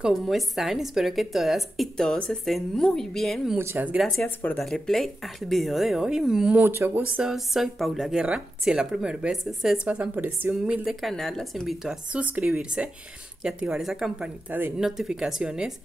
¿cómo están? Espero que todas y todos estén muy bien. Muchas gracias por darle play al video de hoy. Mucho gusto, soy Paula Guerra. Si es la primera vez que ustedes pasan por este humilde canal, las invito a suscribirse y activar esa campanita de notificaciones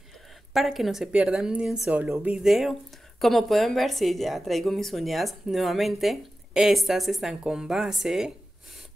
para que no se pierdan ni un solo video. Como pueden ver, si ya traigo mis uñas nuevamente. Estas están con base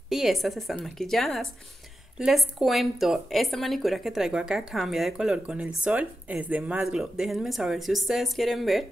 y estas están maquilladas. Les cuento, esta manicura que traigo acá cambia de color con el sol, es de Más. Déjenme saber si ustedes quieren ver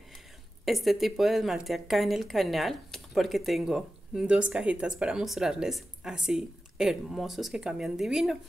este tipo de esmalte acá en el canal, porque tengo dos cajitas para mostrarles así hermosos que cambian divino.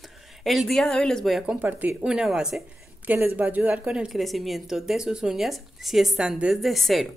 El día de hoy les voy a compartir una base que les va a ayudar con el crecimiento de sus uñas si están desde cero.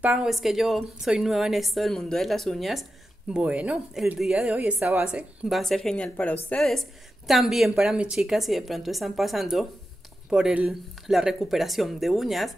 Pau, es que yo soy nueva en esto del mundo de las uñas bueno, el día de hoy esta base va a ser genial para ustedes, también para mis chicas si de pronto están pasando por el, la recuperación de uñas,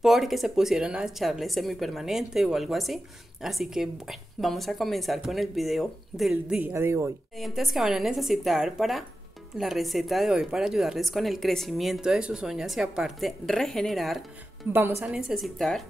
porque se pusieron a echarle semipermanente o algo así. Así que bueno, vamos a comenzar con el video del día de hoy. Ingredientes que van a necesitar para la receta de hoy para ayudarles con el crecimiento de sus uñas y aparte regenerar, vamos a necesitar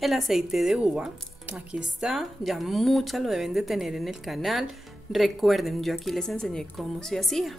el aceite de uva, aquí está, ya muchas lo deben de tener en el canal. Recuerden, yo aquí les enseñé cómo se hacía.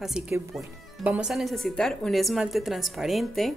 Así que bueno, vamos a necesitar un esmalte transparente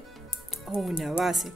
o una base,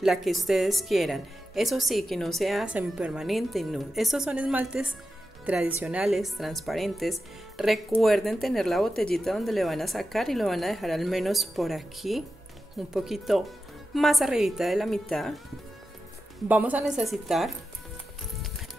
la que ustedes quieran. Eso sí, que no sea semipermanente, no. Estos son esmaltes tradicionales, transparentes. Recuerden tener la botellita donde le van a sacar y lo van a dejar al menos por aquí, un poquito más arribita de la mitad vamos a necesitar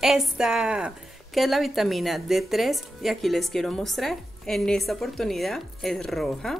esta, que es la vitamina D3 y aquí les quiero mostrar. En esta oportunidad es roja.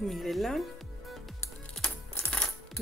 Mírenla.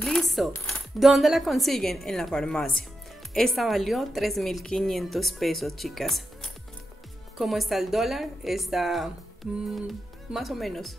Listo. ¿Dónde la consiguen? En la farmacia. Esta valió 3.500 pesos, chicas. ¿Cómo está el dólar? Está mm, más o menos,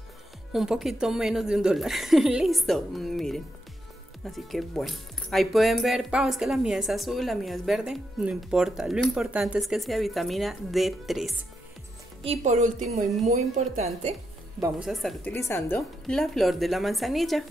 un poquito menos de un dólar. Listo, miren. Así que bueno, ahí pueden ver, Pau, es que la mía es azul, la mía es verde, no importa, lo importante es que sea vitamina D3. Y por último y muy importante, vamos a estar utilizando la flor de la manzanilla,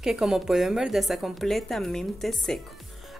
que como pueden ver ya está completamente seco.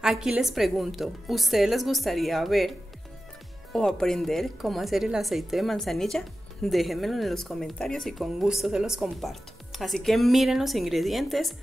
Aquí les pregunto, ¿ustedes les gustaría ver o aprender cómo hacer el aceite de manzanilla? Déjenmelo en los comentarios y con gusto se los comparto. Así que miren los ingredientes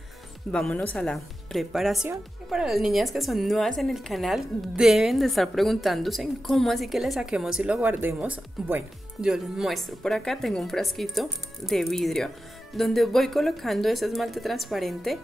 vámonos a la preparación. Y para las niñas que son nuevas en el canal, deben de estar preguntándose cómo así que le saquemos y lo guardemos. Bueno, yo les muestro. Por acá tengo un frasquito de vidrio donde voy colocando ese esmalte transparente,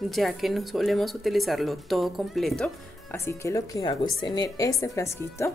ya que no solemos utilizarlo todo completo. Así que lo que hago es tener este frasquito.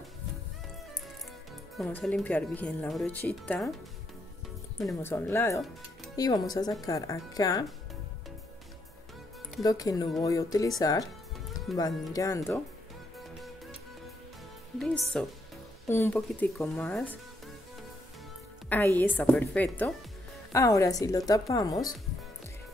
Vamos a limpiar bien la brochita. Ponemos a un lado y vamos a sacar acá lo que no voy a utilizar. Van mirando. Listo. Un poquitico más. Ahí está perfecto. Ahora sí lo tapamos.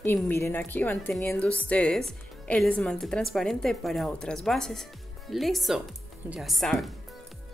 Y miren aquí van teniendo ustedes el esmalte transparente para otras bases. Listo. Ya saben.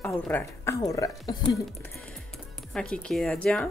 Ahorrar ahorrar. Aquí queda ya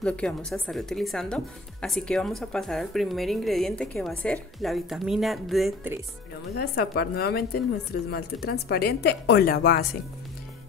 lo que vamos a estar utilizando. Así que vamos a pasar al primer ingrediente que va a ser la vitamina D3. Vamos a destapar nuevamente nuestro esmalte transparente o la base.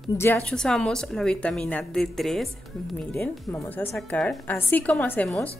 Ya usamos la vitamina D3. Miren, vamos a sacar así como hacemos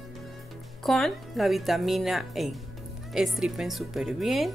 con la vitamina E. Estripen súper bien.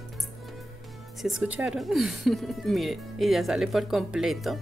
¿Se escucharon? Miren, y ya sale por completo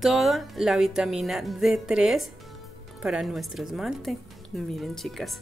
toda la vitamina D3 para nuestro esmalte. Miren chicas,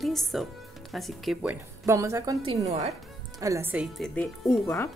listo. Así que bueno, vamos a continuar al aceite de uva.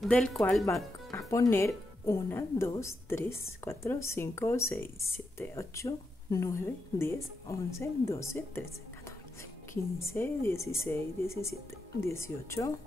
Del cual va a poner 1, 2, 3, 4, 5, 6, 7, 8, 9, 10, 11, 12, 13, 14, 15, 16, 17, 18,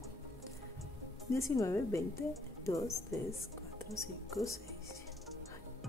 19, 20, 2, 3, 4. 5, 6,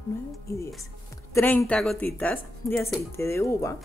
9 y 10. 30 gotitas de aceite de uva.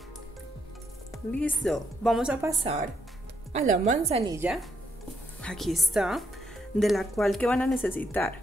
Listo. Vamos a pasar a la manzanilla. Aquí está. De la cual que van a necesitar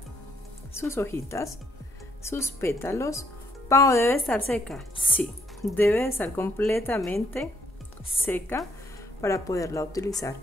sus hojitas. sus pétalos. Pau, ¿debe estar seca? Sí, debe estar completamente seca para poderla utilizar.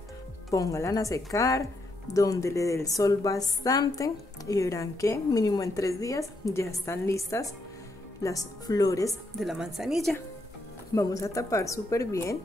Póngala a secar donde le dé el sol bastante y verán que mínimo en tres días ya están listas las flores de la manzanilla. Vamos a tapar súper bien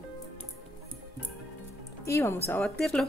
y vamos a batirlo.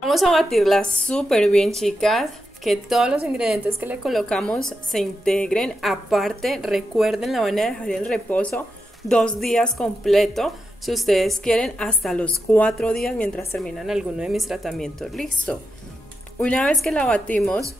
Vamos a batirla súper bien chicas, que todos los ingredientes que le colocamos se integren. Aparte, recuerden, la van a dejar en reposo dos días completo. Si ustedes quieren, hasta los cuatro días mientras terminan alguno de mis tratamientos. Listo. Una vez que la batimos,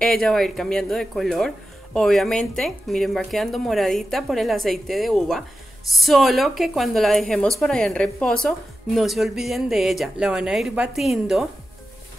ella va a ir cambiando de color. Obviamente, miren, va quedando moradita por el aceite de uva. Solo que cuando la dejemos por allá en reposo, no se olviden de ella. La van a ir batiendo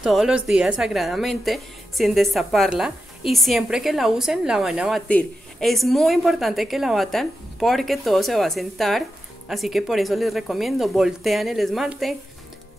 todos los días sagradamente sin destaparla y siempre que la usen la van a batir. Es muy importante que la batan porque todo se va a sentar, así que por eso les recomiendo voltean el esmalte,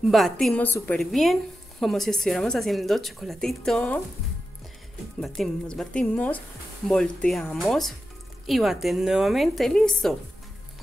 batimos súper bien, como si estuviéramos haciendo chocolatito. Batimos, batimos, volteamos y baten nuevamente, listo.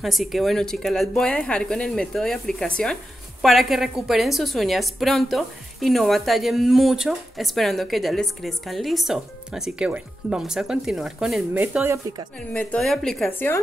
Así que bueno chicas, las voy a dejar con el método de aplicación para que recuperen sus uñas pronto y no batallen mucho esperando que ya les crezcan listo. Así que bueno, vamos a continuar con el método de aplicación. El método de aplicación,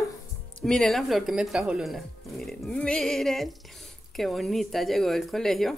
miren la flor que me trajo Luna. Miren, miren, qué bonita llegó del colegio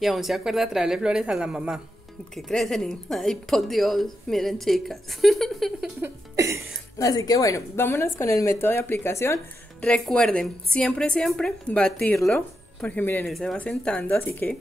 y aún se acuerda de traerle flores a la mamá. Que crecen y, ay, por Dios, miren chicas. Así que bueno, vámonos con el método de aplicación. Recuerden, siempre, siempre batirlo, porque miren, él se va sentando, así que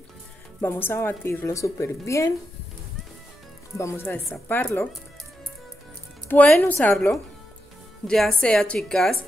vamos a batirlo súper bien. Vamos a destaparlo. Pueden usarlo, ya sea chicas,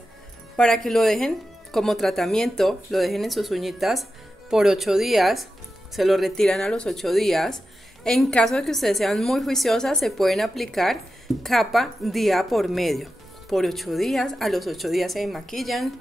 para que lo dejen como tratamiento, lo dejen en sus uñitas por 8 días, se lo retiran a los 8 días. En caso de que ustedes sean muy juiciosas, se pueden aplicar capa día por medio por 8 días. A los 8 días se maquillan.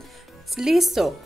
Listo.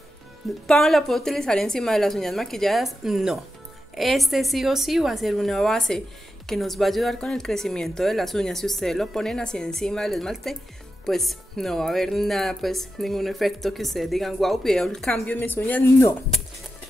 ¿Pau la puedo utilizar encima de las uñas maquilladas? No. Este sí o sí va a ser una base que nos va a ayudar con el crecimiento de las uñas. Si ustedes lo ponen así encima del esmalte, pues no va a haber nada, pues ningún efecto que ustedes digan, wow, veo el cambio en mis uñas. No.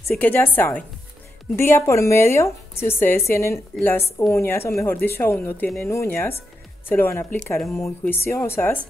Así que ya saben. Día por medio, si ustedes tienen las uñas, o mejor dicho, aún no tienen uñas, se lo van a aplicar muy juiciosas.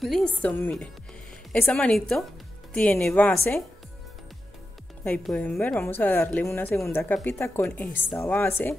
Listo, mire. Esa manito tiene base. Ahí pueden ver, vamos a darle una segunda capita con esta base.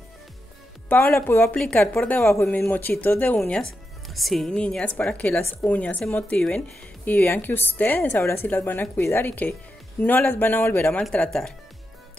la puedo aplicar por debajo de mis mochitos de uñas. Sí, niñas, para que las uñas se motiven y vean que ustedes ahora sí las van a cuidar y que no las van a volver a maltratar.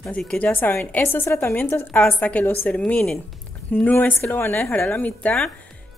Así que ya saben, estos tratamientos hasta que los terminen. No es que lo van a dejar a la mitad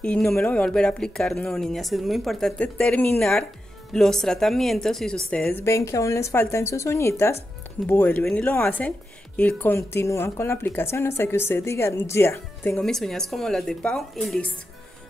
y no me lo voy a volver a aplicar. No, niñas, es muy importante terminar los tratamientos. Y si ustedes ven que aún les falta en sus uñitas, vuelven y lo hacen y continúan con la aplicación hasta que ustedes digan, ya, tengo mis uñas como las de Pau y listo.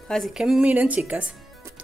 Así que miren, chicas,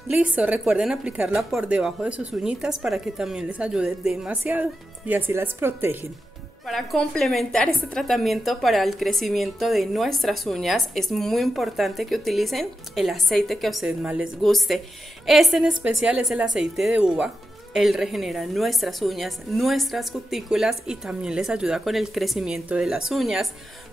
listo. Recuerden aplicarla por debajo de sus uñitas para que también les ayude demasiado y así las protegen. Para complementar este tratamiento para el crecimiento de nuestras uñas es muy importante que utilicen el aceite que a ustedes más les guste. Este en especial es el aceite de uva. Él regenera nuestras uñas, nuestras cutículas y también les ayuda con el crecimiento de las uñas,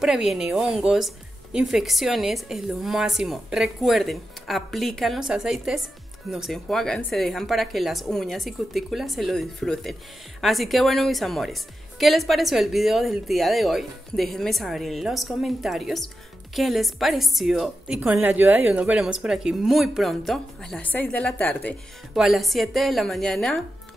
previene hongos, infecciones, es lo máximo. Recuerden, aplican los aceites no se enjuagan, se dejan para que las uñas y cutículas se lo disfruten. Así que bueno, mis amores, ¿Qué les pareció el video del día de hoy? Déjenme saber en los comentarios qué les pareció y con la ayuda de Dios nos veremos por aquí muy pronto a las 6 de la tarde o a las 7 de la mañana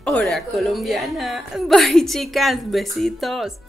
hora colombiana. Bye chicas, besitos.